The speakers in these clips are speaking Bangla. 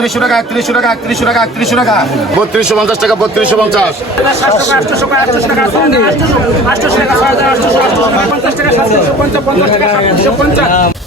একত্রিশশো টাকা একত্রিশশো টাকা একত্রিশশো টাকা একত্রিশশো টাকা। বত্রিশশো পঞ্চাশ টাকা বত্রিশশো পঞ্চাশ।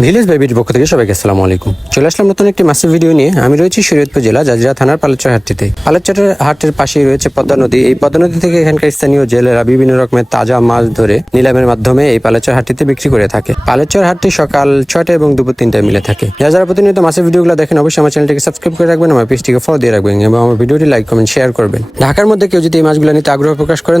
ভিলেজ বেবির পক্ষ থেকে সবাইকে আসসালামু আলাইকুম। চলে আসলাম নতুন একটি মাসিভ ভিডিও নিয়ে। আমি রয়েছি শরীয়তপুর জেলা জাজিরা থানার পালাচর হাটটিতে। পালাচরের হাটের পাশেই রয়েছে পদ্মা নদী। এই পদ্মা নদী থেকে এখানকার স্থানীয় জেলেরা বিভিন্ন রকমের তাজা মাছ ধরে নিলামের মাধ্যমে এই পালাচর হাটটিতে বিক্রি করে থাকে। পালাচর হাটটি সকাল ছয়টা এবং দুপুর তিনটায় মিলে থাকে। যারা যারা প্রতিনিয়ত মাসের ভিডিওগুলো দেখেন অবশ্যই আমার চ্যানেলটিকে সাবস্ক্রাইব করে রাখবেন, আমার পেজটিকে ফলো দিয়ে রাখবেন এবং আমার ভিডিওটি লাইক কমেন্ট শেয়ার করবেন। ঢাকার মধ্যে কেউ যদি এই মাছগুলো নিতে আগ্রহ প্রকাশ করেন,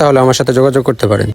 তাহলে আমার সাথে যোগাযোগ করতে পারেন।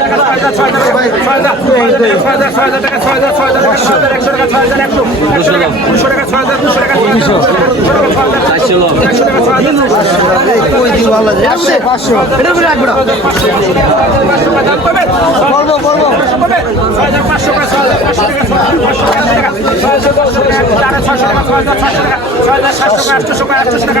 টাকা ছয়শো টাকা ছয় হাজার ছয়শো টাকা ছয় হাজার সাতশো টাকা আটশোশো টাকা আটশোশো টাকা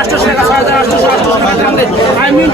আটশো টাকা ছয় হাজার আটশোশো আটশোশো টাকা আমি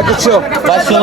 একশো বাইশশো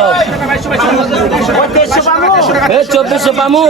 চব্বিশশো পামু।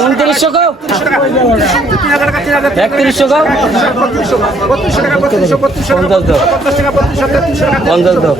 উনত্রিশশো কো একত্রিশশো কো পঞ্চাশ দো পঞ্চাশ দো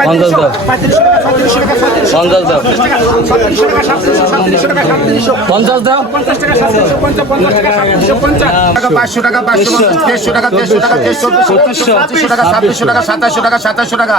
পঞ্চাশ দো পঞ্চাশ দো পঞ্চাশ দো পঞ্চাশ দো পাঁচশো টাকা পাঁচশো দেড়শো টাকা দেড়শো টাকা দেড়শো পঁচিশশো টাকা ছাব্বিশশো টাকা সাতাশশো টাকা সাতাশশো টাকা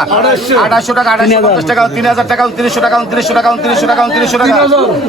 আঠাশশো টাকা আঠাশশো পঞ্চাশ টাকা তিন হাজার টাকা উনত্রিশশো টাকা উনত্রিশশো টাকা উনত্রিশশো টাকা উনত্রিশশো টাকা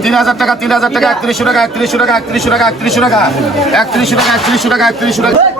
তিন হাজার টাকা তিন হাজার টাকা একত্রিশশো টাকা একত্রিশশো টাকা একত্রিশশো টাকা একত্রিশশো টাকা একত্রিশশো টাকা একত্রিশশো টাকা একত্রিশশো টাকা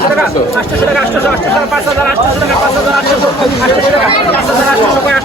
পাঁচ হাজার আটশো টাকা পাঁচ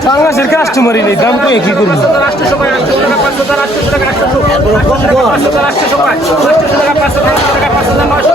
বাংলাদেশের কাস্টমারই নেই দাম কয়ে কি করব আটশো টাকা পাঁচ হাজার আটশো টাকা আটশো পাঁচ হাজার টাকা আটশো টাকা পাঁচ হাজার আটশো টাকা পাঁচ হাজার নশো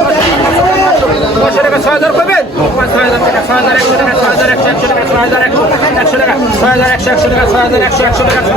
নশো ছয় হাজার পাবেন ছয় হাজার টাকা ছয় হাজার একশো টাকা ছয় হাজার একশো একশো টাকা ছয় হাজার একশো একশো টাকা ছয় হাজার একশো একশো টাকা ছয় হাজার একশো একশো টাকা ছয়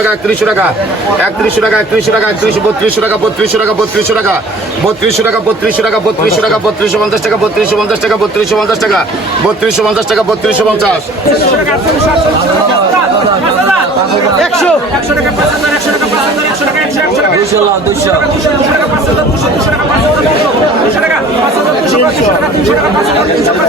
টাকা একত্রিশশো টাকা একত্রিশশো টাকা একত্রিশশো টাকা একত্রিশশো বত্রিশশো টাকা বত্রিশশো টাকা বত্রিশশো টাকা বত্রিশশো টাকা বত্রিশশো টাকা বত্রিশশো টাকা বত্রিশশো পঞ্চাশ টাকা বত্রিশশো পঞ্চাশ টাকা বত্রিশশো পঞ্চাশ টাকা বত্রিশশো পঞ্চাশ টাকা বত্রিশশো পঞ্চাশ একশো একশো টাকা পাঁচ হাজার একশো টাকা পাঁচ হাজার একশো টাকা একশো একশো টাকা দুশো টাকা দুশো টাকা পাঁচ হাজার দুশো দুশো টাকা পাঁচ হাজার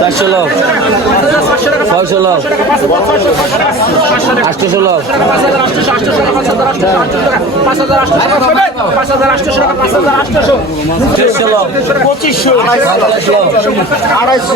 চারশো লোক ছয়শো লোক আটশো লোক পঁচিশশো আড়াইশো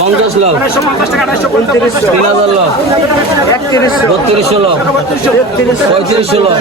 পঞ্চাশ লোক তিন হাজার লোক বত্রিশশো লোক পঁয়ত্রিশশো লোক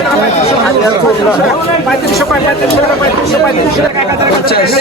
পঞ্চাশ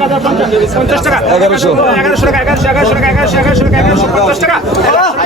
এগারোশো এগারোশো টাকা এগারোশো এগারোশো টাকা এগারোশো এগারোশো টাকা এগারোশো পঞ্চাশ টাকা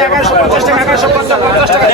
এগারোশো পঞ্চাশ টাকা এগারোশো পঞ্চাশ টাকা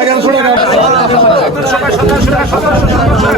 এগারোশো টাকা সতেরোশো টাকা সতেরোশো টাকা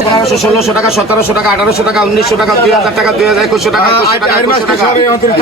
পনেরোশো ষোলোশো টাকা সতেরোশো টাকা আঠারোশো টাকা উনিশশো টাকা দুই হাজার টাকা দুই হাজার একুশশো টাকা একুশশো টাকা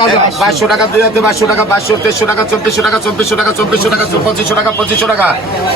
টাকা। বাইশশো টাকা দুই হাজার বাইশশো টাকা বাইশশো তেইশশো টাকা চব্বিশশো টাকা চব্বিশশো টাকা চব্বিশশো টাকা পঁচিশশো টাকা পঁচিশশো টাকা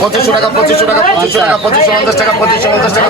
পঁচিশশো টাকা পঁচিশশো টাকা পঁচিশশো টাকা পঁচিশশো পঞ্চাশ টাকা পঁচিশশো পঞ্চাশ টাকা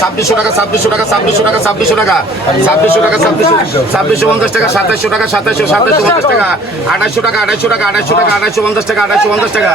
ছাব্বিশশো টাকা ছাব্বিশশো টাকা ছাব্বিশশো টাকা ছাব্বিশশো টাকা ছাব্বিশশো টাকা ছাব্বিশশো ছাব্বিশশো পঞ্চাশ টাকা সাতাশশো টাকা সাতাশশো সাতাশশো পঞ্চাশ টাকা আড়াইশো টাকা আড়াইশো টাকা আড়াইশো টাকা আড়াইশো পঞ্চাশ টাকা আড়াইশো পঞ্চাশ টাকা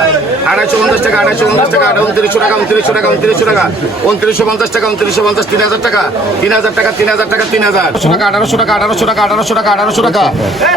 আড়াইশো পঞ্চাশ টাকা আড়াইশো পঞ্চাশ টাকা উনত্রিশশো টাকা উনত্রিশশো টাকা উনত্রিশশো টাকা উনত্রিশশো পঞ্চাশ টাকা উনত্রিশশো পঞ্চাশ তিন হাজার টাকা তিন হাজার টাকা তিন হাজার টাকা তিন হাজার টাকা আঠারোশো টাকা আঠারোশো টাকা আঠারোশো টাকা আঠারোশো টাকা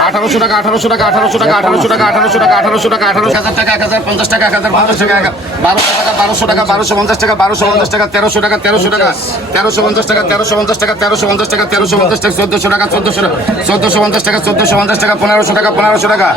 আঠারোশো টাকা আঠারোশো টাকা আঠারোশো টাকা আঠারোশো টাকা আঠারোশো টাকা আঠারোশো টাকা আঠারোশো হাজার টাকা এক হাজার পঞ্চাশ টাকা এক হাজার পঞ্চাশ টাকা বারোশো টাকা বারোশো টাকা বারোশো পঞ্চাশ টাকা বারোশো পঞ্চাশ টাকা তেরোশো টাকা তেরোশো টাকা তেরোশো পঞ্চাশ টাকা তেরোশো পঞ্চাশ টাকা তেরোশো পঞ্চাশ টাকা তেরোশো পঞ্চাশ টাকা চোদ্দশো টাকা চোদ্দশো চোদ্দশো পঞ্চাশ টাকা চোদ্দশো পঞ্চাশ টাকা পনেরোশো টাকা পনেরোশো টাকা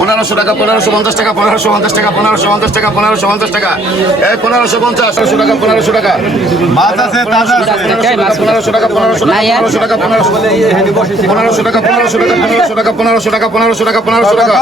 পনেরোশো টাকা পনেরোশো পঞ্চাশ টাকা পনেরোশো পঞ্চাশ টাকা পনেরোশো পঞ্চাশ টাকা পনেরোশো পঞ্চাশ টাকা এই পনেরোশো পঞ্চাশ টাকা পনেরোশো টাকা মাছ আছে তাজা আছে পনেরোশো টাকা পনেরোশো টাকা পনেরোশো টাকা পনেরোশো টাকা পনেরোশো টাকা পনেরোশো টাকা পনেরোশো টাকা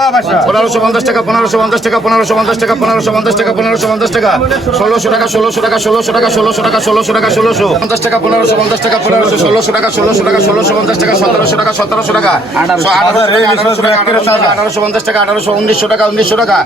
পনেরোশো পঞ্চাশ টাকা পনেরোশো পঞ্চাশ টাকা পনেরোশো পঞ্চাশ টাকা পনেরোশো পঞ্চাশ টাকা পনেরোশো পঞ্চাশ টাকা ষোলোশো টাকা ষোলোশো টাকা ষোলোশো টাকা ষোলোশো টাকা ষোলোশো টাকা ষোলোশো পঞ্চাশ টাকা পনেরোশো পঞ্চাশ টাকা পনেরোশো ষোলোশো টাকা ষোলোশো টাকা ষোলোশো পঞ্চাশ টাকা সতেরোশো টাকা সতেরোশো টাকা আঠারোশো টাকা আঠারোশো টাকা আঠারোশো পঞ্চাশ টাকা আঠারোশো উনিশশো টাকা উনিশশো টাকা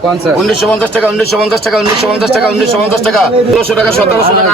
উনিশশো পঞ্চাশ টাকা উনিশশো পঞ্চাশ টাকা উনিশশো পঞ্চাশ টাকা উনিশশো পঞ্চাশ টাকা ষোলোশো টাকা সতেরোশো টাকা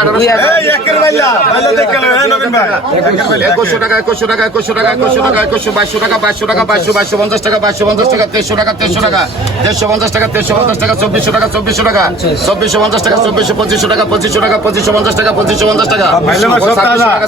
একুশশো টাকা একুশশো টাকা একুশশো টাকা একুশশো টাকা একুশশো বাইশশো টাকা বাইশশো টাকা বাইশশো বাইশশো পঞ্চাশ টাকা বাইশশো পঞ্চাশ টাকা তেইশশো টাকা তেইশশো টাকা তেইশশো পঞ্চাশ টাকা তেইশশো পঞ্চাশ টাকা চব্বিশশো টাকা চব্বিশশো টাকা চব্বিশশো পঞ্চাশ টাকা চব্বিশশো পঁচিশশো টাকা পঁচিশশো টাকা পঁচিশশো পঞ্চাশ টাকা পঁচিশশো পঞ্চাশ টাকা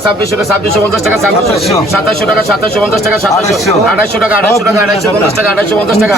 ছাব্বিশশো টাকা ছাব্বিশশো পঞ্চাশ টাকা ছাব্বিশশো সাতাশশো টাকা সাতাশশো পঞ্চাশ টাকা সাতাশশো আড়াইশো টাকা আড়াইশো টাকা আড়াইশো পঞ্চাশ টাকা আড়াইশো পঞ্চাশ টাকা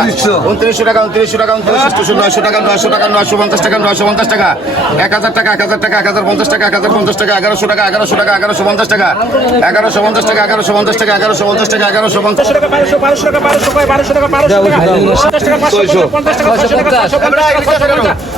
উনত্রিশশো টাকা উনত্রিশশো টাকা উনত্রিশশো নয়শো টাকা নয়শো টাকা নয়শো পঞ্চাশ টাকা নয়শো পঞ্চাশ টাকা এক হাজার টাকা এক হাজার টাকা এক হাজার পঞ্চাশ টাকা এক হাজার পঞ্চাশ টাকা এগারোশো টাকা এগারোশো টাকা এগারোশো পঞ্চাশ টাকা এগারোশো পঞ্চাশ টাকা এগারোশো পঞ্চাশ টাকা এগারোশো পঞ্চাশ টাকা এগারোশো পঞ্চাশ টাকা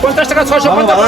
পঞ্চাশ টাকা ছয়শো পঞ্চাশ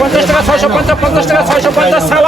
পঞ্চাশ টাকা ছয়শো পঞ্চাশ পঞ্চাশ টাকা ছয়শো পঞ্চাশ পঞ্চাশ টাকা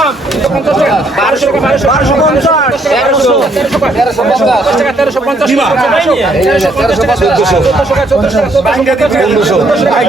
টাকা বারোশো পঞ্চাশ টাকা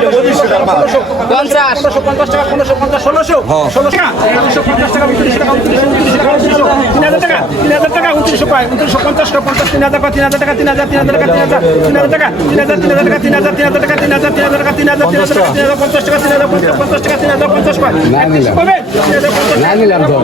না নিলাম তো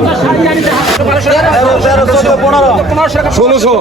ষোলোশো।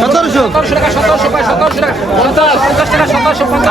সতেরোশো।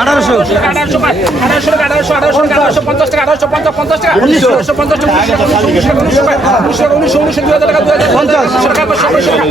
আঠারোশো। পঞ্চাশ।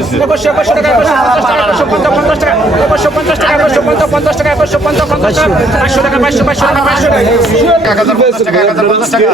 একশো একশো টাকা একশো পঞ্চাশ টাকা একশো পঞ্চাশ টাকা একশো পঞ্চাশ পঞ্চাশ টাকা একশো পঞ্চাশ পঞ্চাশ টাকা একশো টাকা বাইশশো বাইশশো টাকা বাইশশো টাকা এক হাজার পঞ্চাশ টাকা এক হাজার পঞ্চাশ টাকা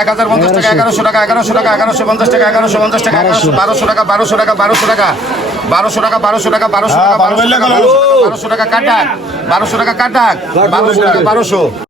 এক হাজার পঞ্চাশ টাকা এগারোশো টাকা এগারোশো টাকা এগারোশো পঞ্চাশ টাকা এগারোশো পঞ্চাশ টাকা এগারোশো বারোশো টাকা বারোশো টাকা বারোশো টাকা বারোশো টাকা বারোশো টাকা বারোশো টাকা বারোশো টাকা বারোশো টাকা কাটাক বারোশো টাকা কাটাক বারোশো টাকা বারোশো